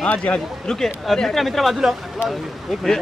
हाँ जी हाँ जी रुके अ, मित्रा मित्रा बाजूला एक मिनट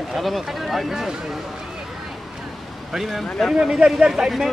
बड़ी मैम अरे मैम इधर इधर साइड में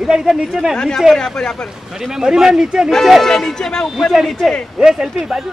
इधर इधर नीचे मैम नीचे यहाँ पर यहाँ पर बड़ी मैम अरे मैम नीचे नीचे नीचे नीचे मैं ऊपर नीचे नीचे ये सेल्फी बाजू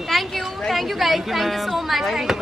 thank you thank you guys thank you so much thank you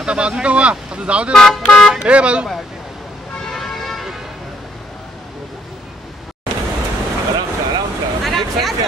आता बाजू तर व्हा आता जाऊ दे ए बाजू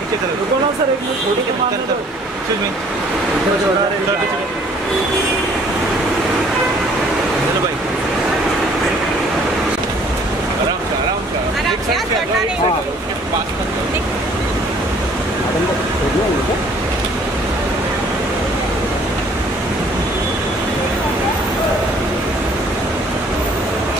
नीचे चलो। रुको ना सर एक मिनट थोड़ी के मारने दो। एक्सक्यूज मी चलो भाई। आराम से आराम से एक साइड से चढ़ना नहीं। पास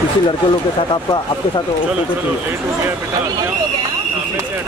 किसी लड़के लोग के साथ आपका आपके साथ चलो चलो लेट हो गया बेटा सामने से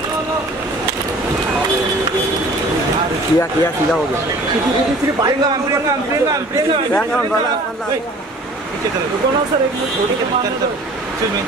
किया किया सीधा हो गया चलो सर एक मिनट थोड़ी के मारने दो एक्सक्यूज मी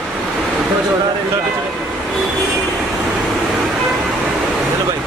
चलो भाई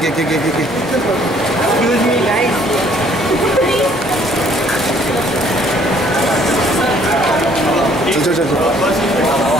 गे गे गे गे गे गे गे एक्सक्यूज मी गाइस चल चल चल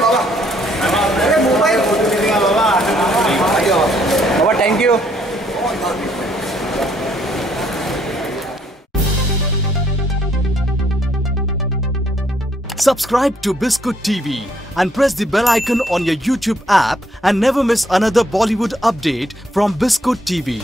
बाबा Subscribe to Biscuit TV and press the bell icon on your YouTube app and never miss another Bollywood update from Biscuit TV.